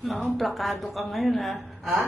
Naku, plakado ka ngayon ah. Ha?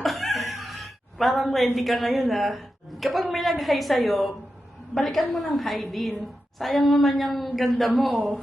Parang ready ka ngayon ah. Kapag may nag-hi sa'yo, balikan mo ng hi din. Sayang naman yung ganda mo oh.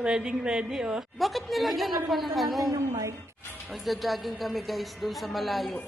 Ready, ready oh. Bakit nilagyan mo pa ng ano? yung mic. Magja-jogging kami guys doon sa malayo.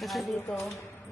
Kasi dito,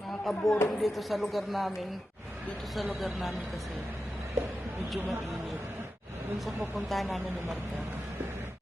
nakaka-boring dito sa lugar namin. Dito sa lugar namin kasi medyo mainit. Doon sa pupuntahan namin ni Marta.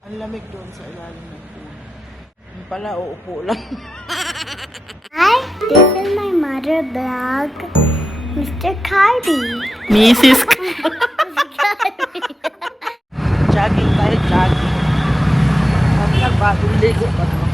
Ang lamig doon sa ilalim ng pool. Yung pala, uupo lang. Hi, this is my mother blog, Mr. Carby. Mrs. jogging tayo, jogging. At nagbagong ligo pa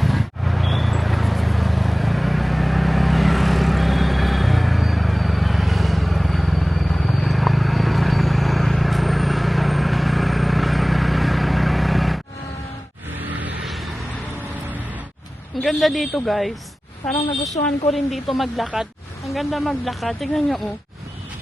ganda dito guys. Parang nagustuhan ko rin dito maglakad. Ang ganda maglakad. Tignan nyo oh.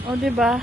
O, di ba?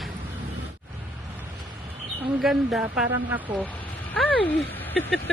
Ang ganda, parang ako. Ay!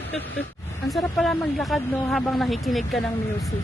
Ang sarap pala maglakad no habang nakikinig ka ng music.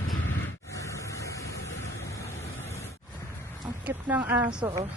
Ang cute ng aso oh.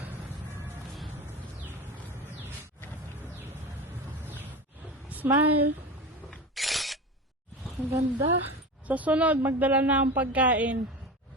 Smile. Ang ganda. Sa sunod, magdala na ang pagkain.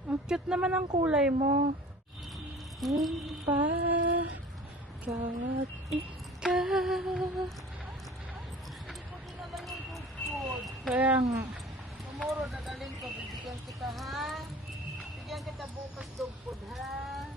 Ang cute naman ang kulay mo. Pa, kat ikaw. Kaya nga. Tomorrow, dadalhin ko. Bibigyan kita, ha? Bigyan kita bukas dog food, ha?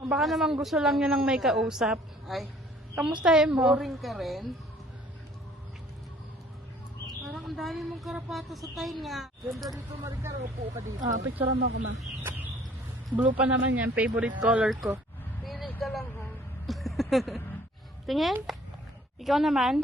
Baka naman gusto lang niya ng may kausap. Ay, Kamustahin mo? boring ka rin. Ang dami mong karapata sa tainga. Ganda dito, Maricar. Upo ka dito. Ah, picture mo ako ma. Blue pa naman yan. Favorite color ko. Pili ka lang, ha? Tingin? Ikaw naman?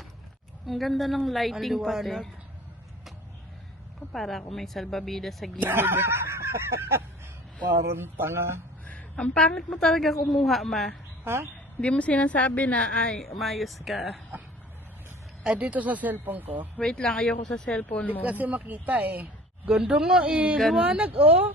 Ang ganda ng lighting pati. Ako para ako may salbabida sa gilid. eh. Parang tanga. Ang pangit mo talaga kumuha, ma. Ha? Hindi mo sinasabi na, ay, umayos ka. Ay, dito sa cellphone ko. Wait lang, ayoko sa cellphone Hindi mo. kasi makita, eh. Ganda nga, eh. Ganda. Liwanag, oh.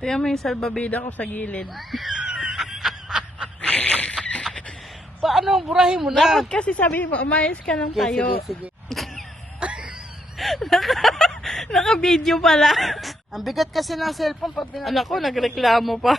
Tingnan mo yung salbabida ko sa gilid. Paano? Burahin mo na. Dapat kasi sabi mo, umayos ka ng Okay, tayo. sige, sige. Naka-video pala. Ang bigat kasi ng cellphone pag pinag... Anak ko, nagreklamo pa.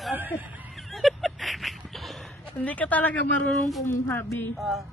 Hindi ka talaga marunong kumuha, B. Ah,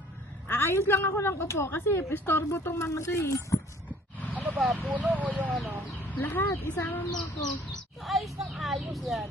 Aayos lang ako ng upo kasi istorbo tong mga to eh. ano ba? Puno o yung ano? Lahat, isama mo ako. Ayos ng ayos yan.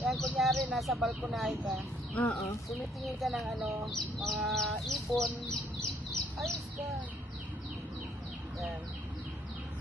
Yan, kunyari, nasa balkonahe ka. Oo. Tumitingin ka ng ano, mga ibon. Ayos ka. Yan.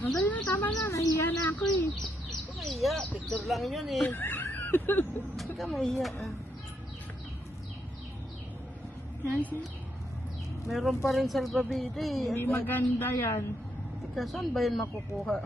Ang dali na, tama na. Nahiya na ako eh. Ito mahiya. Picture lang yun eh. Ka mahiya ah. Meron pa rin salbabida eh. Hindi maganda yan. Teka, saan ba yun makukuha?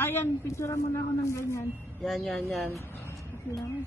Ayan, picture mo na ako ng ganyan. Yan, yan, yan. Picture mo.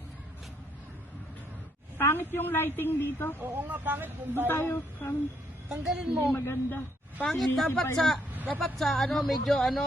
Pangit yung lighting dito. Oo nga, pangit kung Doon tayo. Pangit. Tanggalin Hindi mo. maganda. Pangit Sinisi dapat pa sa, dapat sa ano, medyo ano.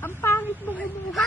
Ang pangit mo kumuha.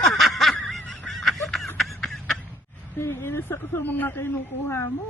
Iinis ako sa mga kinukuha mo.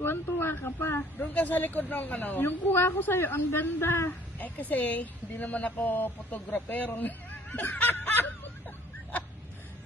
Tuwan-tuwa ka pa. Doon ka sa likod ng ano. Yung kuha ko sa'yo, ang ganda. Eh kasi, hindi naman ako photographer.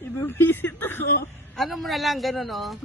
Ibibisit ako. ano mo na lang, ganun oh.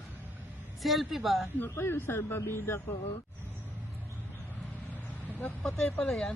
Selfie ba? Naku, yung salbabida ko. oh. Napatay pala yan.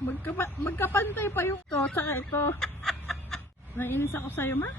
Magkapa magkapantay pa yung to, tsaka ito. Nainis ako sa'yo, ma.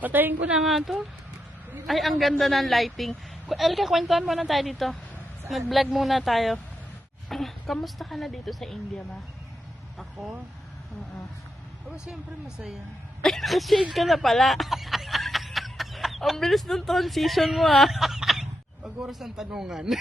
Patayin ko na nga to. Ay, ang ganda ng lighting. Elka, kwentuhan muna tayo dito. Nag-vlog muna tayo. Kamusta ka na dito sa India, ma? Ako? Oo. Pero siyempre masaya. Ay, nakashade ka na pala. ang bilis ng transition mo, ah. Pag oras ng tanungan.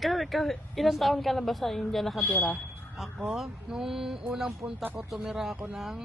Kawi, kawi. Ilang taon ka na ba sa India nakatira? Ako, nung unang punta ko, tumira ako ng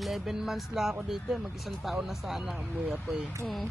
11 months lang ako dito. eh. Mag-isang taon na sana umuwi ako eh. Mm.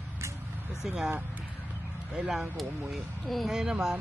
Kasi nga, kailangan ko umuwi. Mm. Ngayon naman,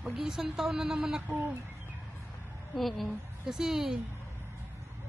mag-iisang taon na naman ako. Mm-mm. Kasi,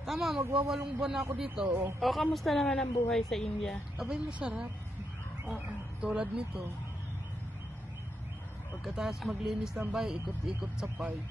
tama, magwawalong buwan na ako dito. Oh. O, kamusta naman ang buhay sa India? Abay, masarap. Oo. Tulad nito. Pagkatapos maglinis ng bahay, ikot-ikot sa park.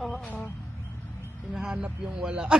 Oo. Hinahanap yung wala.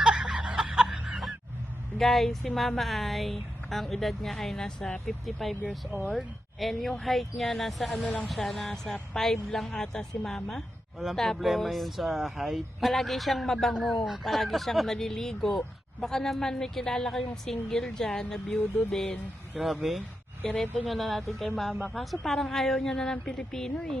Guys, si mama ay, ang edad niya ay nasa 55 years old. And yung height niya, nasa ano lang siya, nasa 5 lang ata si mama. Walang Tapos- problema yun sa height. Palagi siyang mabango, palagi siyang naliligo. Baka naman may kilala kayong single dyan, na byudo din. Grabe. Ireto nyo na natin kay mama. Kaso parang ayaw niya na ng Pilipino eh.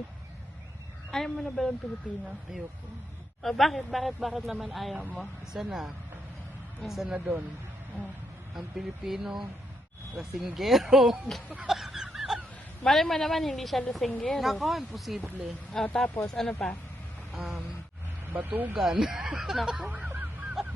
Ayaw mo na ba ng Pilipino? Ayoko. O bakit, bakit, bakit naman ayaw mo? Isa na. Isa na doon. Mm. Ang Pilipino, lasinggero. Mali mo naman, hindi siya lasinggero. Nako, imposible. O, tapos, ano pa? Um, batugan. Nako.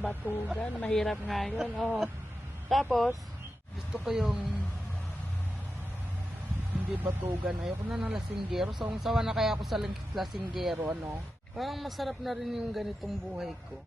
Batugan. Mahirap nga yun. Oo. Tapos, Gusto ko yung hindi batugan. Ayoko na ng lasinggero. Sawang-sawa na kaya ako sa ling- lasinggero, ano. Parang masarap na rin yung ganitong buhay ko.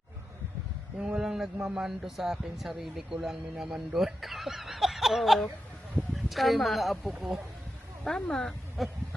Yung walang nagmamando sa akin, sarili ko lang minamandoan ko. oo. Tsaka yung Tama. mga apo ko. Tama.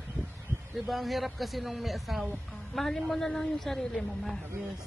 Diba, ang hirap kasi nung may asawa ka. Mahalin mo na lang yung sarili mo, ma. Yes.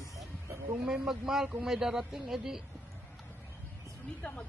Kung may magmahal, kung may darating, edi...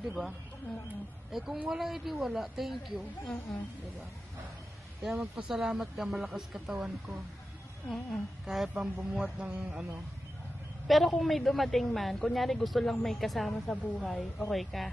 Diba? Mm-mm. Eh kung wala, edi wala. Thank you. Mm-mm. Diba? Kaya magpasalamat ka, malakas katawan ko. Mm-mm. Kaya pang bumuhat ng ano. Pero kung may dumating man, kunyari gusto lang may kasama sa buhay, okay ka.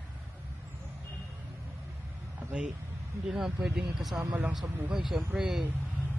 Abay, hindi naman pwedeng kasama lang sa buhay. Siyempre,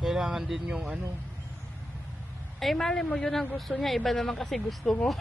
kailangan din yung ano. Ay, mali mo, yun ang gusto niya. Iba naman kasi gusto mo.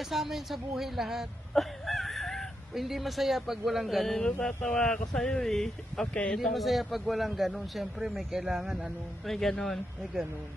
Kasama yun sa buhay lahat. hindi masaya pag walang Ay, ganun. natatawa ako sa'yo eh. Okay, Hindi tama. masaya pag walang ganun. Siyempre, may kailangan ano. May ganun. May ganun.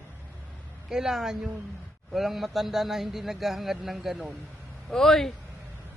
Kailangan yun. Walang matanda na hindi naghahangad ng ganun. Uy!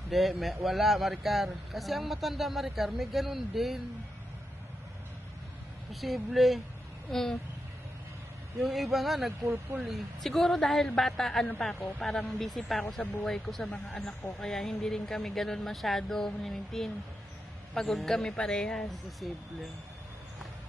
Hindi, may, wala, Maricar. Kasi ang matanda, Maricar, may ganun din. Posible. Mm. Yung iba nga, nagpulpul eh. Siguro dahil bata, ano pa ako, parang busy pa ako sa buhay ko sa mga anak ko. Kaya hindi rin kami ganun masyado ninitin. Pagod Eh. kami parehas. Posible.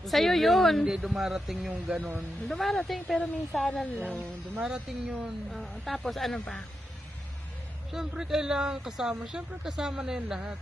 Sa'yo yun. Hindi dumarating yung ganun. Dumarating pero minsanan lang. Oo, dumarating yun. Oo, tapos ano pa? Siyempre, kailangan kasama. Siyempre, kasama na yun lahat.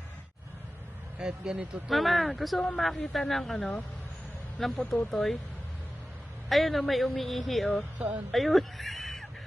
Kahit ganito to. Mama, gusto mo makita ng ano? Ng pututoy? Ayun oh, may umiihi oh. Saan? Ayun.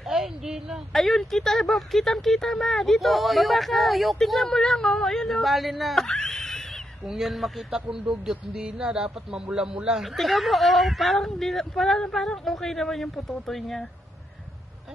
Ay, hindi na. Ayun, kita ba? Kitang kita ma. Dito, baba ayoko, ka. ayoko. Tignan mo lang oh. Ayun Di oh. bali na. Kung yan makita kong dugyot, hindi na. Dapat mamula-mula. Tingnan mo oh. Parang, di, parang, parang okay naman yung pututoy niya.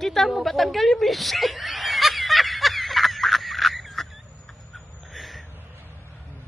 Kita mo ba? ayoko. Tanggalin mo yung shade.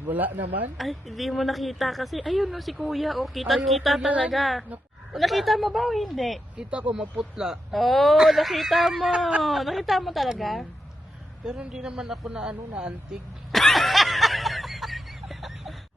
Wala naman. Ay, hindi mo nakita kasi. Ayun no, si kuya. Oh, kita, Ayoko kita yan. talaga. Nakita mo ba o hindi? Kita ko maputla. Oh, nakita mo. nakita mo talaga? Pero hindi naman ako na ano, na antig.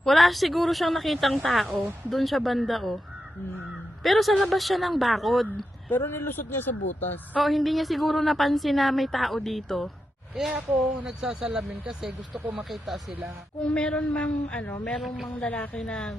Wala siguro siyang nakitang tao. Doon siya banda oh. Hmm. Pero sa labas siya ng bakod. Pero nilusot niya sa butas. Oh, hindi niya siguro napansin na may tao dito. Kaya ako nagsasalamin kasi gusto ko makita sila. Kung meron mang ano, meron mang lalaki na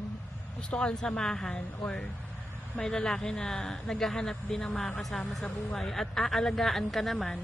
gusto kang samahan or may lalaki na naghahanap din ng mga kasama sa buhay at aalagaan ka naman,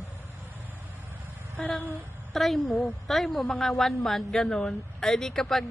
parang try mo. Try mo mga one month, ganun. Ay di kapag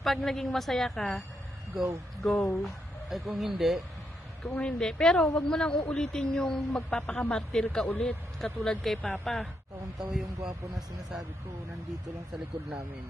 pag naging masaya ka, Go. go. Ay kung hindi, Kung hindi. Pero wag mo nang uulitin yung magpapakamartir ka ulit. Katulad kay Papa. tawang-tawa yung gwapo na sinasabi ko, nandito lang sa likod namin.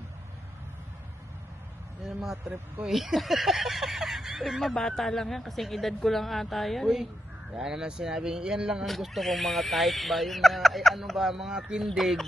Yan ang mga trip ko eh. mabata lang yan. Kasing edad ko lang ata yan. Uy, yan naman sinabi, yan lang ang gusto kong mga type ba, yung na, ay, ano ba, mga tindig.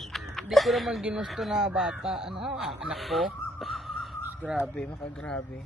Hindi ko naman ginusto na bata. Ano, ah, anak ko? Grabe, makagrabe.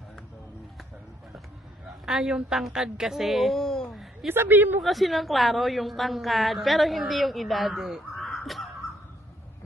Ah, yung tangkad kasi. Oo. Yung sabihin mo kasi ng klaro, yung tangkad. Pero hindi yung edad. Hindi.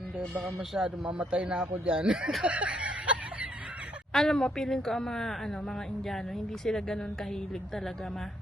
Hindi, baka masyado. Mamatay na ako dyan. Alam mo, feeling ko ang mga, ano, mga Indiano, hindi sila ganun kahilig talaga, ma.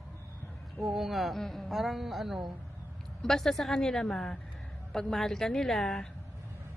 Oo nga. Mm-mm. Parang ano, Basta sa kanila, ma, pag mahal ka nila,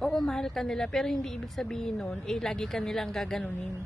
oo, mahal ka nila, pero hindi ibig sabihin nun, eh, lagi ka nilang gaganunin.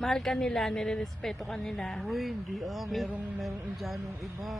Mahal ka nila, nire-respeto ka nila. uy, hindi ah. Merong, merong Indianong iba.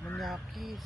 Manyakis.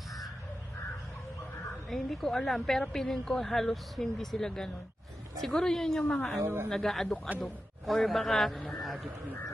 Eh, hindi ko alam, pero feeling ko halos hindi sila ganun. Siguro yun yung mga ano, nag-aadok-adok. Or baka,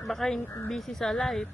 baka busy sa life.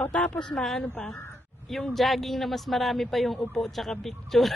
O tapos ma, ano pa? Yung jogging na mas marami pa yung upo tsaka picture.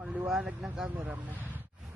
Ang liwanag ng camera mo.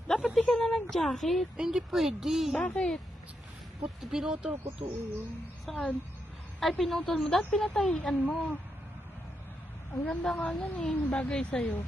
Dapat di ka na nag-jacket. Hindi pwede. Bakit? Put, pinutol ko to. oh. Saan? Ay, pinutol mo. Dapat pinatayin mo. Ang ganda nga yan eh. Bagay sa'yo.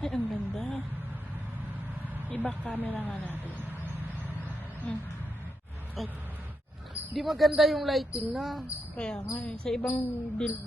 Ay, ang ganda. Iba camera nga natin. Mm. Di maganda yung lighting na. Kaya nga eh. Sa ibang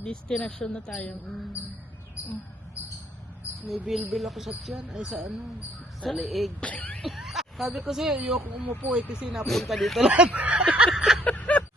destination na tayo. Mm. Mm. May bilbil ako sa tiyan. Ay, sa ano? Sa leeg. Sabi ko sa'yo, ayoko umupo eh kasi napunta dito lang.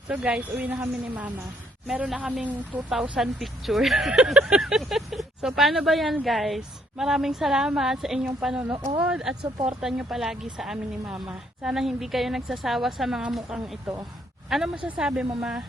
So guys, uwi na kami ni mama. Meron na kaming 2,000 picture. so paano ba yan guys? Maraming salamat sa inyong panonood at suporta nyo palagi sa amin ni mama. Sana hindi kayo nagsasawa sa mga mukhang ito. Ano masasabi mo ma?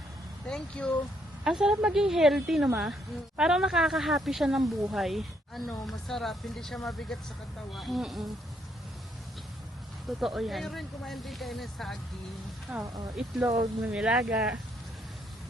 Thank you. Ang sarap maging healthy no ma? Parang nakaka-happy siya ng buhay. Ano, masarap. Hindi siya mabigat sa katawan. Mm Totoo Kayo yan. rin kumain din kayo ng saging. Oo, itlog, numilaga.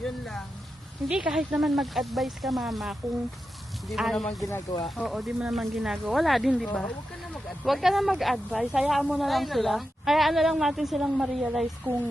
Yun lang. Hindi kahit naman mag-advise ka mama kung Hindi mo Ay. naman ginagawa. oo, di mo naman ginagawa. Wala din, di ba? Oo, huwag ka na mag-advise. Huwag ka na mag-advise, hayaan mo na lang Ay, na sila. lang. Hayaan na lang natin silang ma-realize kung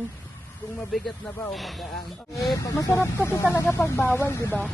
Kung mabigat na ba o magaan. Eh, pag masarap kasi talaga pag bawal, di ba?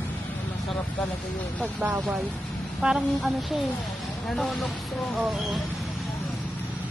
masarap talaga yun. Pag bawal. Parang ano siya eh. Nanonokso. Oo.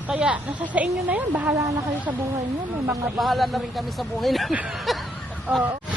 Kaya, nasa sa inyo na yan. Bahala na kayo sa buhay niyo. May mga... Bahala na rin kami sa buhay namin. Oo.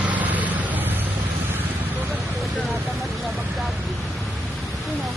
Sino?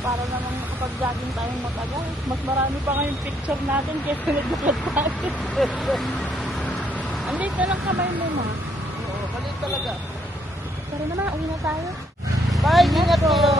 Para naman makapag-jogging tayong matagal. Mas marami pa ngayong picture natin kaysa naglakad tayo. Andito na lang kamay mo, ma. Oo, maliit talaga. Tara na, ma. Uwi na tayo. Bye, ingat kayo.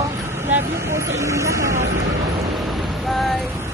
Love you po sa inyo lahat. Bye.